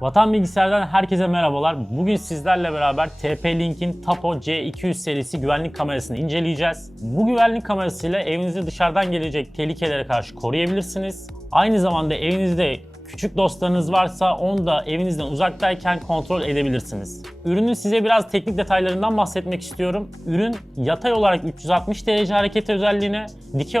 Vatan Bilgisayar'dan herkese merhabalar. Bugün sizlerle beraber TP-Link'in Tapo C200 serisi güvenlik kamerasını inceleyeceğiz. Bu güvenlik kamerasıyla evinizi dışarıdan gelecek tehlikelere karşı koruyabilirsiniz. Aynı zamanda evinizde küçük dostlarınız varsa onu da evinizden uzaktayken kontrol edebilirsiniz. Ürünün size biraz teknik detaylarından bahsetmek istiyorum. Ürün yatay olarak 360 derece hareket özelliğine, dikey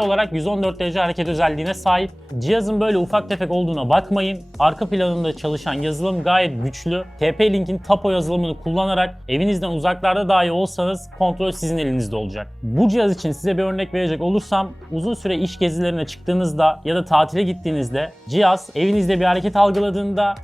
olarak 114 derece hareket özelliğine sahip. Cihazın böyle ufak tefek olduğuna bakmayın. Arka planında çalışan yazılım gayet güçlü. TP-Link'in Tapo yazılımını kullanarak evinizden uzaklarda dahi olsanız kontrol sizin elinizde olacak. Bu cihaz için size bir örnek verecek olursam uzun süre iş gezilerine çıktığınızda ya da tatile gittiğinizde cihaz evinizde bir hareket algıladığında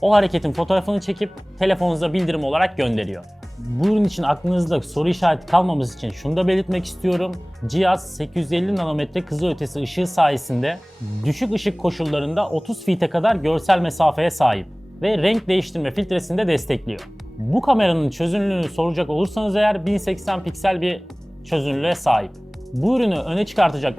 o hareketin fotoğrafını çekip telefonunuza bildirim olarak gönderiyor. Bu ürün için aklınızda soru işareti kalmaması için şunu da belirtmek istiyorum. Cihaz 850 nanometre kızılötesi ışığı sayesinde düşük ışık koşullarında 30 feet'e kadar görsel mesafeye sahip ve renk değiştirme filtresini de destekliyor. Bu kameranın çözünürlüğünü soracak olursanız eğer 1080 piksel bir çözünürlüğe sahip. Bu ürünü öne çıkartacak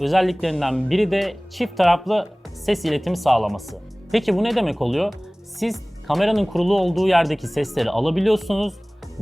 özelliklerinden biri de çift taraflı ses iletimi sağlaması. Peki bu ne demek oluyor? Siz kameranın kurulu olduğu yerdeki sesleri alabiliyorsunuz.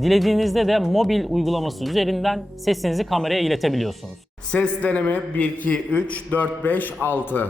Dilediğinizde de mobil uygulaması üzerinden sesinizi kameraya iletebiliyorsunuz. Ses deneme 1 2 3 4 5 6.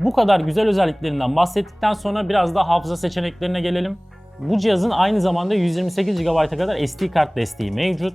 Bu kadar güzel özelliklerinden bahsettikten sonra biraz da hafıza seçeneklerine gelelim. Bu cihazın aynı zamanda 128 GB'a kadar SD kart desteği mevcut.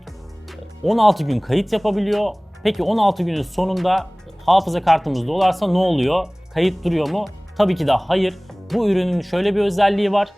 16 gün kayıt yapabiliyor. Peki 16 günün sonunda hafıza kartımız dolarsa ne oluyor? Kayıt duruyor mu? Tabii ki de hayır. Bu ürünün şöyle bir özelliği var.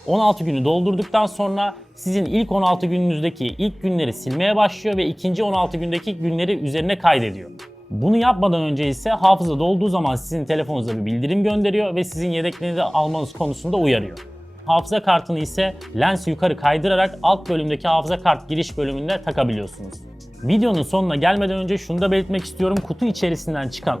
16 günü doldurduktan sonra sizin ilk 16 gününüzdeki ilk günleri silmeye başlıyor ve ikinci 16 gündeki günleri üzerine kaydediyor. Bunu yapmadan önce ise hafıza dolduğu zaman sizin telefonunuza bir bildirim gönderiyor ve sizin yedeklerinizi almanız konusunda uyarıyor. Hafıza kartını ise lens yukarı kaydırarak alt bölümdeki hafıza kart giriş bölümünde takabiliyorsunuz. Videonun sonuna gelmeden önce şunu da belirtmek istiyorum. Kutu içerisinden çıkan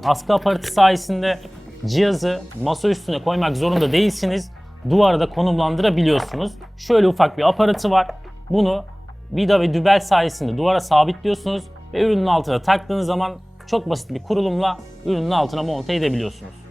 askı aparatı sayesinde cihazı masa üstüne koymak zorunda değilsiniz. Duvara da konumlandırabiliyorsunuz. Şöyle ufak bir aparatı var. Bunu vida ve dübel sayesinde duvara sabitliyorsunuz ve ürünün altına taktığınız zaman çok basit bir kurulumla ürünün altına monte edebiliyorsunuz.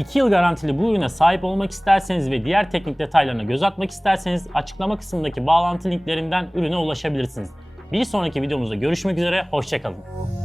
2 yıl garantili bu ürüne sahip olmak isterseniz ve diğer teknik detaylarına göz atmak isterseniz açıklama kısmındaki bağlantı linklerinden ürüne ulaşabilirsiniz. Bir sonraki videomuzda görüşmek üzere, hoşçakalın.